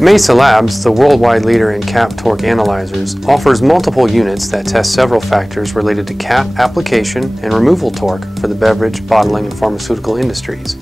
Mesa Labs, the worldwide leader in cap torque analyzers, offers multiple units that test several factors related to cap application and removal torque for the beverage, bottling, and pharmaceutical industries.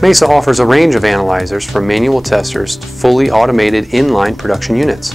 Mesa offers a range of analyzers from manual testers to fully automated inline production units.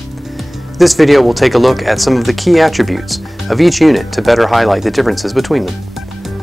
This video will take a look at some of the key attributes of each unit to better highlight the differences between them.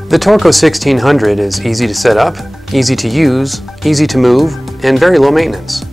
The Torqo 1600 is easy to set up, easy to use, easy to move, and very low maintenance.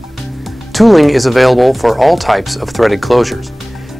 Tooling is available for all types of threaded closures,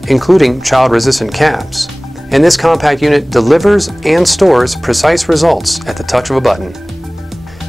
including child-resistant caps, and this compact unit delivers and stores precise results at the touch of a button.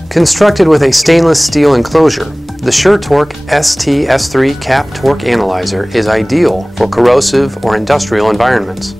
Constructed with a stainless steel enclosure, the SureTorque ST-S3 Cap Torque Analyzer is ideal for corrosive or industrial environments.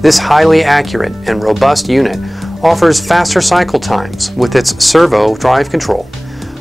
This highly accurate and robust unit offers faster cycle times with its servo drive control,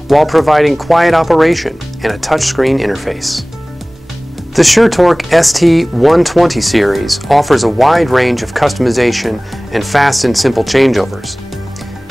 while providing quiet operation and a touchscreen interface. The SureTorque ST120 series offers a wide range of customization and fast and simple changeovers.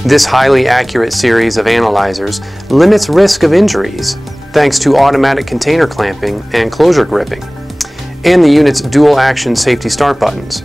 This highly accurate series of analyzers limits risk of injuries thanks to automatic container clamping and closure gripping, and the unit's dual action safety start buttons.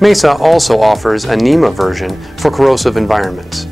Mesa also offers a NEMA version for corrosive environments.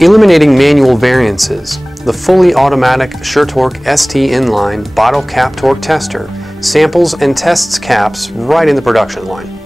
Eliminating manual variances, the fully automatic SureTorque ST inline bottle cap torque tester samples and tests caps right in the production line.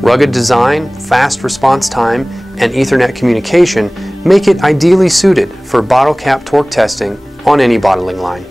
Rugged design, fast response time, and Ethernet communication make it ideally suited for bottle cap torque testing on any bottling line.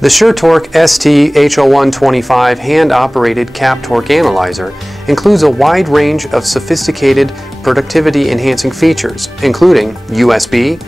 The SureTorque ST H0125 hand-operated cap torque analyzer includes a wide range of sophisticated productivity-enhancing features, including USB,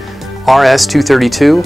RS-232,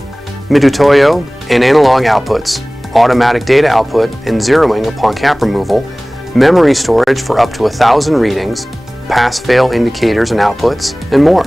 Mitutoyo, and analog outputs, automatic data output and zeroing upon cap removal, memory storage for up to a thousand readings, pass-fail indicators and outputs, and more.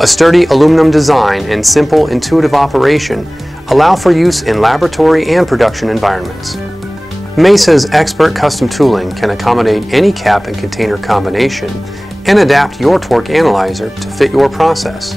A sturdy aluminum design and simple intuitive operation allow for use in laboratory and production environments. Mesa's expert custom tooling can accommodate any cap and container combination and adapt your torque analyzer to fit your process.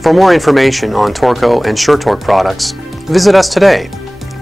For more information on Torqo and SureTorque products, visit us today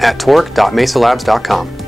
at torque.mesalabs.com.